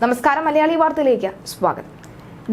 നമസ്കാരം മലയാളി വാർത്തയിലേക്ക് സ്വാഗതം.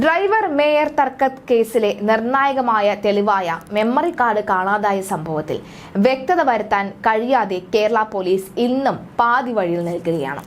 ഡ്രൈവർ മേയർ തർക്ക കേസിലെ നിർണായകമായ തെളിവായ മെമ്മറി കാർഡ് കാണാതായ സംഭവത്തിൽ വ്യക്തത വരുത്താൻ കഴിയാതെ കേരള പോലീസ് ഇന്നും പാതി വഴിയിൽ നിൽക്കുകയാണ്.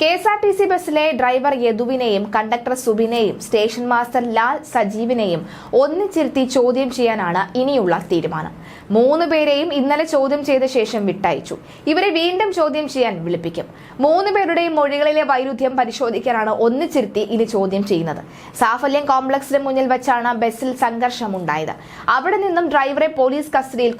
K S R T C ബസ്സിലെ ഡ്രൈവർ യദുവിനെയും കണ്ടക്ടർ സുബിനെയും സ്റ്റേഷൻ മാസ്റ്റർ ലാൽ സജീവിനെയും ഒന്നിച്ചിരുത്തി ചോദ്യം ചെയ്യാനാണ് ഇനിയുള്ള തീരുമാനം. മൂന്ന് പേരെയും ഇന്നലെ ചോദ്യം ചെയ്ത ശേഷം വിട്ടയച്ചു. ഇവരെ വീണ്ടും ചോദ്യം ചെയ്യാൻ വിളിപ്പിക്കും. മൂന്ന് പേരുടെയും മൊഴികളിലെ വൈരുദ്ധ്യം പരിശോധിക്കാനാണ് ഒന്നിച്ചിരുത്തി ഇനി ചോദ്യം ചെയ്യുന്നത്. സാഫല്യം കോംപ്ലക്സിന് മുന്നിൽ വെച്ചാണ് ബസ്സിൽ സംഘർഷമുണ്ടായത്. അവിടെ നിന്നും ഡ്രൈവറെ പോലീസ് കസ്റ്റഡിയിൽ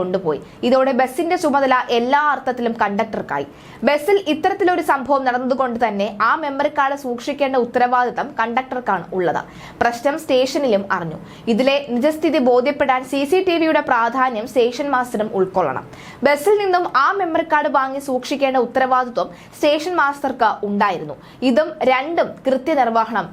കൊണ്ടുപോയി. ഇതോടെ ബസ്സിന്റെ ചുമതല എല്ലാ അർത്ഥത്തിലും കണ്ടക്ടർക്കായി. ബസ്സിൽ ഇത്തരത്തിലൊരു സംഭവം നടന്നതുകൊണ്ട് തന്നെ ആ മെമ്മറി കാർഡ് സൂക്ഷിക്കേണ്ട ഉത്തരവാദിത്തം കണ്ടക്ടർക്കാണ് ഉള്ളത്. പ്രശ്നം സ്റ്റേഷനിലും അറിഞ്ഞു. ഇതിലെ നിജസ്ഥിതി ബോധ്യപ്പെടാൻ സി സി ടി വിയുടെ പ്രാധാന്യം സ്റ്റേഷൻ മാസ്റ്ററും ഉൾക്കൊള്ളണം. ബസ്സിൽ നിന്നും ആ മെമ്മറി കാർഡ് വാങ്ങി സൂക്ഷിക്കേണ്ട ഉത്തരവാദിത്വം സ്റ്റേഷൻ മാസ്റ്റർക്ക് ഉണ്ടായിരുന്നു. ഇതും രണ്ടും കൃത്യനിർവഹണം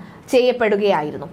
ചെയ്യപ്പെടുകയായിരുന്നു.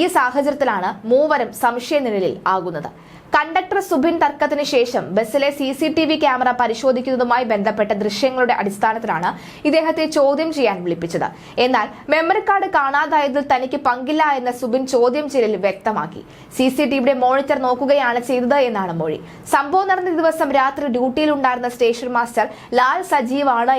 ഈ സാഹചര്യത്തിലാണ് മൂവരും സംശയനിഴലിൽ ആകുന്നത്. കണ്ടക്ടർ സുബിൻ തർക്കത്തിന് ശേഷം ബസ്സിലെ C C T V camera പരിശോധിക്കുന്നതുമായി ബന്ധപ്പെട്ട ദൃശ്യങ്ങളുടെ അടിസ്ഥാനത്തിലാണ് ഇദ്ദേഹത്തെ ചോദ്യം ചെയ്യാൻ വിളിപ്പിച്ചത്. എന്നാൽ മെമ്മറി കാർഡ് കാണാതായതിൽ തനിക്ക് പങ്കില്ല എന്ന് സുബിൻ ചോദ്യം ചെയ്യലിൽ വ്യക്തമാക്കി. സി സി ടി വിയുടെ മോണിറ്റർ നോക്കുകയാണ് ചെയ്തത് എന്നാണ് മൊഴി. സംഭവം നടന്ന ദിവസം രാത്രി ഡ്യൂട്ടിയിലുണ്ടായിരുന്ന സ്റ്റേഷൻ മാസ്റ്റർ ലാൽ സജീവാണ്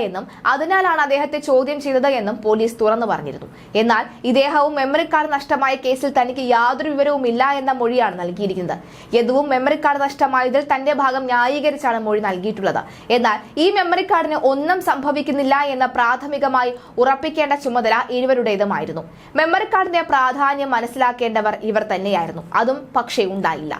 എന്നും അതിനാലാണ് അദ്ദേഹത്തെ ചോദ്യം ചെയ്തത് എന്നും പോലീസ് തുറന്നു പറഞ്ഞിരുന്നു. എന്നാൽ ഇദ്ദേഹവും മെമ്മറി കാർഡ് നഷ്ടമായ കേസിൽ തനിക്ക് യാതൊരു വിവരവും ഇല്ല എന്ന മൊഴിയാണ് നൽകിയിരിക്കുന്നത്. യദുവും മെമ്മറി കാർഡ് നഷ്ടമായതിൽ തന്റെ ഭാഗം ന്യായീകരിച്ചാണ് മൊഴി നൽകിയിട്ടുള്ളത്. എന്നാൽ ഈ മെമ്മറി കാർഡിന് ഒന്നും സംഭവിക്കുന്നില്ല എന്ന് പ്രാഥമികമായി ഉറപ്പിക്കേണ്ട ചുമതല ഇരുവരുടേതുമായിരുന്നു. മെമ്മറി കാർഡിന്റെ പ്രാധാന്യം മനസ്സിലാക്കേണ്ടവർ ഇവർ തന്നെയായിരുന്നു. അതും പക്ഷേ ഉണ്ടായില്ല.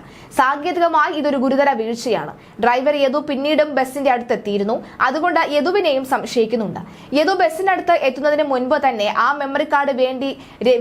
സാങ്കേതികമായി ഇതൊരു ഗുരുതര വീഴ്ചയാണ്. ഡ്രൈവർ യദു പിന്നീടും ബസിന്റെ അടുത്ത് എത്തിയിരുന്നു അതുകൊണ്ട് യദുവിനെയും സംശയിക്കുന്നുണ്ട്. യദു ബസ്സിനടുത്ത് എത്തുന്നതിന് മുൻപ് തന്നെ ആ മെമ്മറി കാർഡ് വേണ്ടി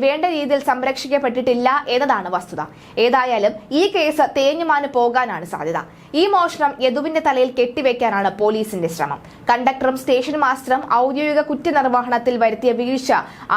വേണ്ട രീതിയിൽ സംരക്ഷിക്കപ്പെട്ടിട്ടില്ല എന്നതാണ് വസ്തുത. ഏതായാലും ഈ കേസ് തേഞ്ഞുമാന് പോകാനാണ് സാധ്യത. ഈ മോഷണം യദുവിന്റെ തലയിൽ കെട്ടിവെക്കാനാണ് പോലീസിന്റെ ശ്രമം. കണ്ടക്ടറും സ്റ്റേഷൻ മാസ്റ്ററും ഔദ്യോഗിക കുറ്റനിർവഹണത്തിൽ വരുത്തിയ വീഴ്ച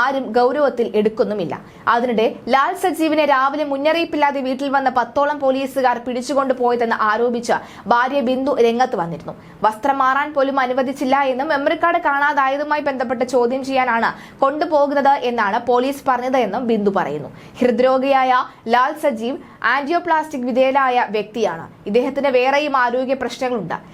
ആരും ഗൗരവത്തിൽ എടുക്കുന്നുമില്ല. അതിനിടെ ലാൽ സജീവിനെ രാവിലെ മുന്നറിയിപ്പില്ലാതെ വീട്ടിൽ വന്ന പത്തോളം പോലീസുകാർ പിടിച്ചുകൊണ്ടു പോയതെന്ന് ആരോപിച്ച് ഭാര്യ ബിന്ദു രംഗത്ത് വന്നിരുന്നു. വസ്ത്രം മാറാൻ പോലും അനുവദിച്ചില്ല എന്നും മെമ്മറി കാർഡ് കാണാതായതുമായി ബന്ധപ്പെട്ട് ചോദ്യം ചെയ്യാനാണ് കൊണ്ടുപോകുന്നത് എന്നാണ് പോലീസ് പറഞ്ഞത് എന്നും ബിന്ദു പറയുന്നു. ഹൃദ്രോഗിയായ ലാൽ സജീവ് ആന്റിയോപ്ലാസ്റ്റിക് വിധേയനായ വ്യക്തിയാണ്. ഇദ്ദേഹത്തിന് വേറെയും ആരോഗ്യ പ്രശ്നങ്ങളുണ്ട്.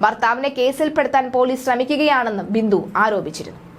ഭർത്താവിനെ കേസിൽപ്പെടുത്താൻ പോലീസ് ശ്രമിക്കുകയാണെന്നും ബിന്ദു ആരോപിച്ചിരുന്നു.